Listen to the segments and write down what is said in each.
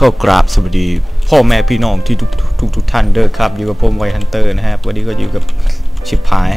ก็กราบสวัสดี พ่อแม่พี่น้องที่ทุกทุกทุกท่านเด้อครับ อยู่กับผมไวฮันเตอร์นะครับวันนี้ก็อยู่กับชิปพาย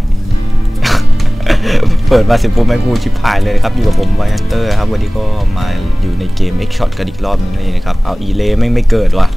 เปิดมาสิปุ๊บไม่พูดชิปพายเลยครับ อยู่กับผมไวฮันเตอร์ครับ วันนี้ก็มาอยู่ในเกม X Shot กันอีกรอบนึงนี่นะครับ เอาอีเลไม่ไม่เกิดว่ะ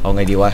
เอาไงดีวะ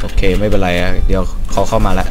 โอเคไม่เป็นไรเดี๋ยวเขาเข้ามาละ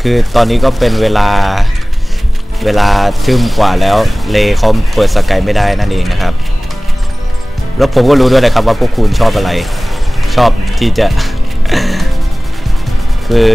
คือตอนนี้ก็เป็นเวลา เวลาทึมกว่าแล้วเลคอมเปิดสกายไม่ได้นั่นเองนะครับ แล้วผมก็รู้ด้วยนะครับว่าพวกคุณชอบอะไร ชอบที่จะ คือ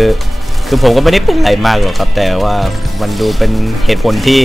คือผมก็ไม่ได้เป็นอะไรมากหรอกครับ แต่ว่ามันดูเป็นเหตุผลที่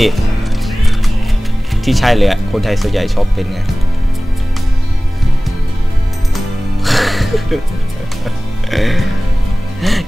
ที่ใช่เลยอะคนไทยส่วนใหญ่ชอบเป็นไง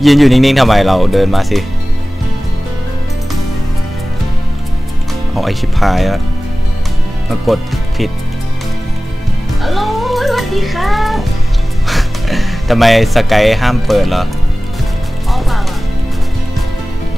ยืนอยู่นิ่งๆทำไมเราเดินมาสิ เอาไอชิพายอะมากดผิดฮัลโหลสวัสดีครับทำไมสกายห้ามเปิดเหรออ๋อเปล่าอะ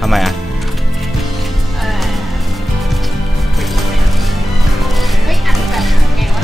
ทำไมอะเอ่อเฮ้ยอัดแบบไงวะ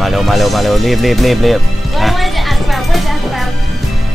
มาเร็วมาเร็วมาเร็วรีบรีบรีบรีบว่านะว่าจะอัดแบบว่าจะอัดแบบ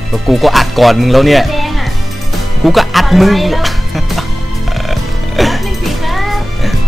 แล้วกูก็อัดก่อนมึงแล้วเนี่ย แดงอะกูก็อัดมึงอะไรแล้ว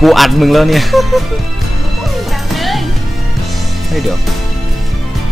กูอัดมึงแล้วเนี่ยโอ้ยแบบเลยเฮ้ยเดี๋ยว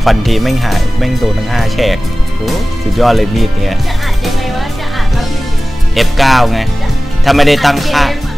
ฟันทีแม่งหายแม่งโดนทั้งห้าแฉกโอ้สุดยอดเลยมีดเนี่ยจะอัดยังไงวะจะอัดแล้วพิมพ์ F9 ไงจะถ้าไม่ได้ตั้งค่าอัดเกมอะ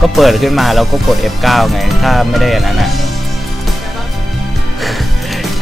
ก็เปิดขึ้นมาแล้วก็กด F9 ไง ถ้าไม่ได้อันนั้นอะเดี๋ยวเรา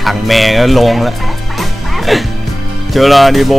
ทางแม่ก็ลงแล้วแป๊บแป๊บแป๊บเจอลานิโบ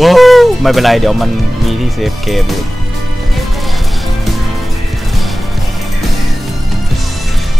ว้าวไม่เป็นไรเดี๋ยวมันมีที่เซฟเกมอยู่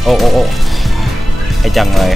โอ้โอ้โอ้ไอจังเลย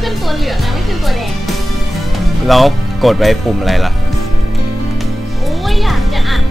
ขึ้นตัวเหลืองอะไม่ขึ้นตัวแดง แล้วกดไว้ปุ่มอะไรล่ะ โอ้ยอยากจะอัด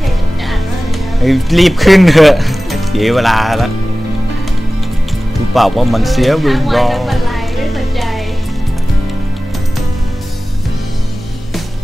อยากจะอัดมากเลยครับรีบขึ้นเถอะเสียเวลาแล้วรู้เปล่าว่ามันเสียเวลารไม่สนใจ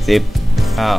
สิบอ้า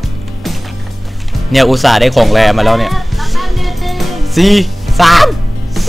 เนี่ยอุตส่าห์ได้ของแรมาแล้วเนี่ยรับบ้านเดือนหนึ่งสี่สาม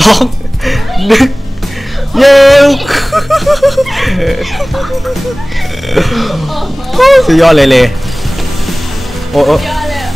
สองหนึ่งเย้โอ้โหสุดยอดเลยเลยโอ้โอ้ยอดเลยอะ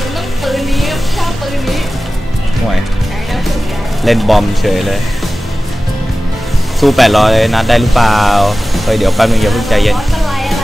มันต้องปืนนี้ครับชอบปืนนี้ห่วยใช้แล้วถูกใจเล่นบอมเฉยเลย สู้แปดร้อยนัดได้หรือเปล่าเฮ้ยเดี๋ยวแป๊บนึงอย่าเพิ่งใจเย็นร้อนอะไรอะไรช่างมัน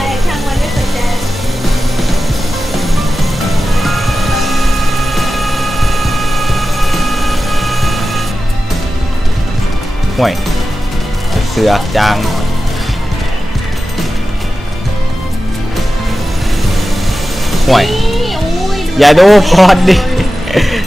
ห่วยเสือกจังห่วยนี่อุ้ยอย่าดูบอสดิ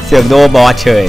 เสือกดูบอสเฉย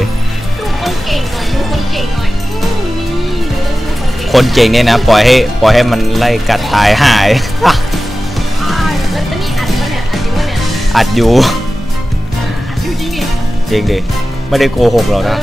ดูคนเก่งหน่อยดูคนเก่งหน่อยอืมนี่ดูดูคนเก่งคนเก่งเนี่ยนะ ปล่อยให้ปล่อยให้มันไล่กัดตายหายอ่าแล้วแล้วนี่อัดปะเนี่ยอัดอยู่ปะเนี่ยอัดอยู่อัดอยู่จริงดิจริงดิไม่ได้โกหกหรอกเอนะ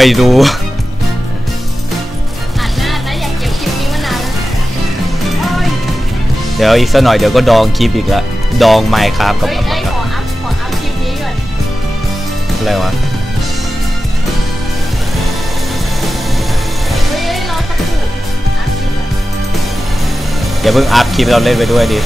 ไปดูอัดหน้านะอยากเก็บคลิปนี้มานานแล้วโอ้ยเดี๋ยวอีกสักหน่อยเดี๋ยวก็ดองคลิปอีกละดองไมค์ครับกับเฮ้ยไอ้ยขออัพขออัพคลิปนี้ก่อนอะไรวะเฮ้ยเฮ้ยรอสักครู่อัพคลิปก่อนอย่าเพิ่งอัพคลิปเราเล่นไปด้วยดิ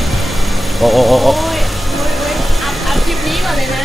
โอ้โอ้โอ้โอ้โอ้ยโอ้ยโอ้ยอัพอัพคลิปนี้ก่อนเลยนะ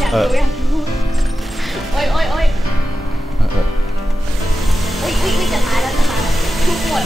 อยากเอดูออยากดูโอ้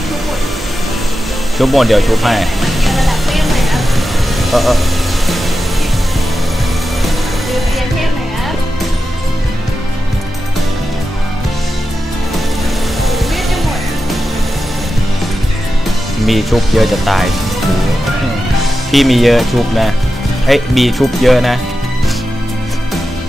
ชุบหมดเดี๋ยวชุบให้มันเรียนระดับเทพหน่อยนะเออเออเรียนเรียนเทพหน่อยนะโอ้ยเลือดจะหมดมีชุบเยอะจะตายโอ้โหพี่มีเยอะชุบนะเอ้ยมีชุบเยอะนะ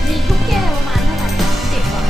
มีทุกแก้วประมาณเท่าไหร่สิบกว่า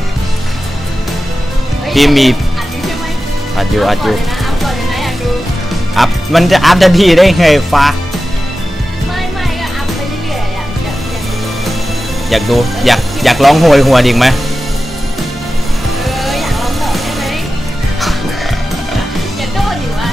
เฮ้ยพี่มีอัดอยู่ใช่ไหมอัดอยู่อัดอยู่อัพก่อนเลยนะอัพก่อนเลยนะอยากดู อัพมันจะอัพทันทีได้ไงฟ้าไม่ไม่ก็อัพไปเรื่อยๆอยากอยากอยากดูอยากดูอยากอยากร้องโหยหัวดอีกไหมเอออยากลองบอกได้ไหมอย่าโดนดิวะ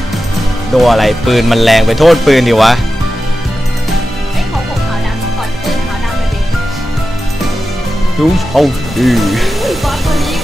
โดอะไรปืนมันแรงไปโทษปืนดิวะไอ้ของผมขาวดำก่อนปืนขาวดำเลยดิ ดูเอาอืออุ้ยบอสตัวนี้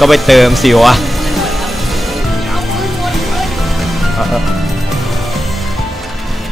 ก็ไปเติมสิวะปืนหมดครับเอาปืนหมดเลยเออเออ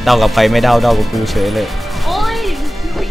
เดากับไปไม่เดาเดากับกูเฉยเลย โอ้ย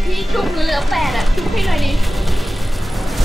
พี่ชุบเหลือแปดอะชุบให้หน่อยดิ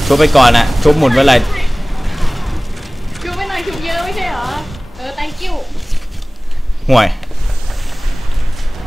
ชุบไปก่อนอะชุบหมุนเมื่อไหร่ชุบไปหน่อยชุบเยอะไม่ใช่เหรอ เออ thank you ห่วย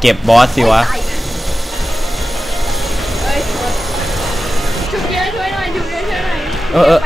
เก็บบอสสิวะตายนะเอ้ยชุบเยอะช่วยหน่อยชุบเยอะช่วยหน่อยเออเออ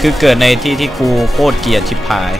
คือเกิดในที่ที่กูโคตรเกลียดชิบหาย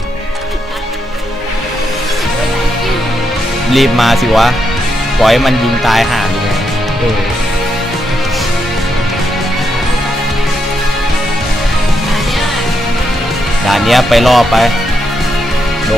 รีบมาสิวะ ปล่อยมันยิงตายห่าดีไหมเอออันเนี้ยด่านเนี้ยไปรอบไป โด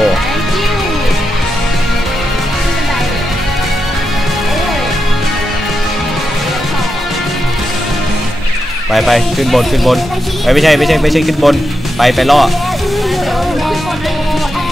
ไปไปขึ้นบนขึ้นบนไปไม่ใช่ไม่ใช่ไม่ใช่ขึ้นบน ไปไปล่อ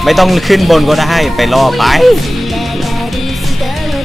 ไม่ต้องขึ้นบนก็ได้ไปล่อไป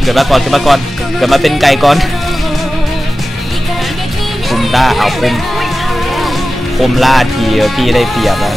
เกิดมาก่อนเกิดมาก่อนเกิดมาเป็นไก่ก่อนคุมด้าเอาคุมคุมล่าทีพี่ได้เปรียบอะ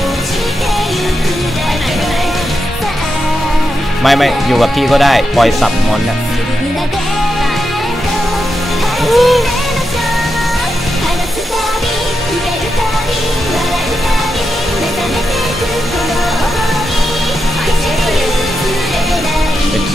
ไม่ไม่อยู่กับพี่ก็ได้ปล่อยสับมอนนะ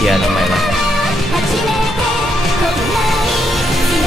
ลียร์ทำไมล่ะ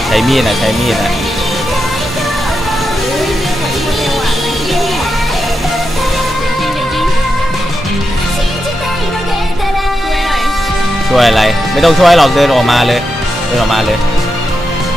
ใช้มีดนะใช้มีดนะช่วยอะไร ไม่ต้องช่วยหรอกเดินออกมาเลย เดินออกมาเลย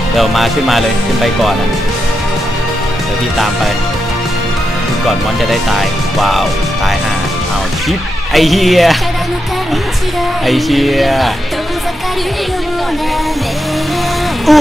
เดินออกมาขึ้นมาเลยขึ้นไปก่อนนะเดี๋ยวพี่ตามไปขึ้นก่อนมอนจะได้ตายว้าวตายห่า เอาชิปไอเฮียไอ้เชี่ยอู้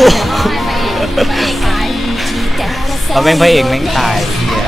เราแม่งพระเอกแม่งตายเฮีย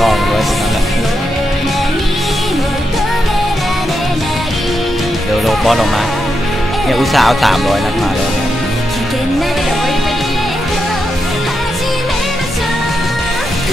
รอมันไว้ตรงนั้นแหละเดี๋ยวโลบอสออกมาเนี่ยอุตส่าห์เอาสามร้อยนัดมาแล้วเนี่ย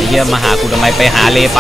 เฮียมาหากูทำไมไปหาเลไป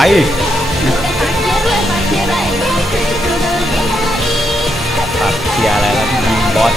ปัดเคลียอะไรแล้วยิงบอส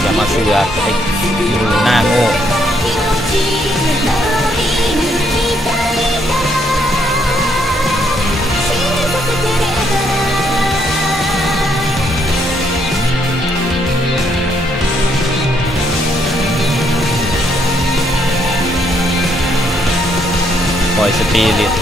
อย่ามาเสือไอ้หนู หน้าโง่ปล่อยสปีริต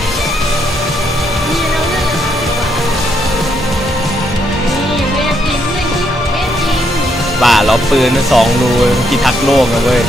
บ้าล้อปืนสองรูพิทักษ์โลกนะเว้ย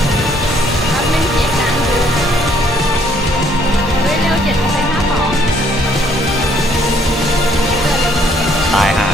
ตายห่า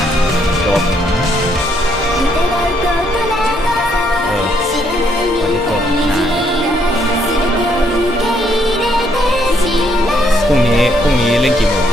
จบ รุ่งนี้พรุ่งนี้เล่นกี่โมง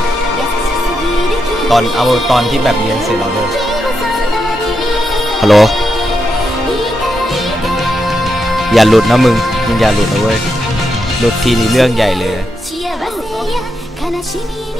ตอนเอาตอนที่แบบเรียนเสร็จแล้วเลยฮัลโหลอย่าหลุดนะมึงมึงอย่าหลุดนะเว้ยหลุดทีนี่เรื่องใหญ่เลยนะ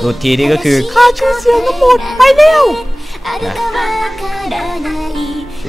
หลุดทีนี่ก็คือค่าชื่อเสียงทั้งหมดไปเร็วนะ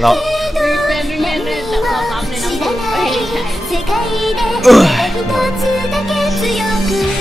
เราพ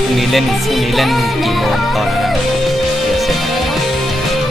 รุ่งนี้เล่นพรุ่งนี้เล่นกี่โมงตอนนั้นเดี๋ยวเสร็จ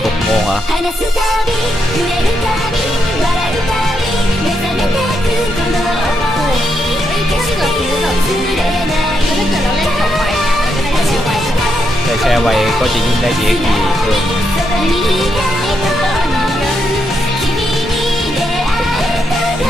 หกโมงอะแต่แชร์ไว้ก็จะยิ่งได้ DXP เพิ่ม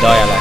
ดอยอะไร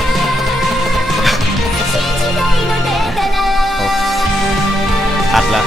คัดละ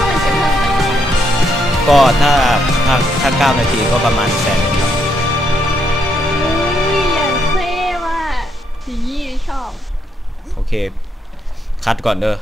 ก็ถ้าถ้าถ้าเก้านาทีก็ประมาณแสนครับอย่างเท่วะสียี่ชอบ โอเค คัดก่อนเด้อ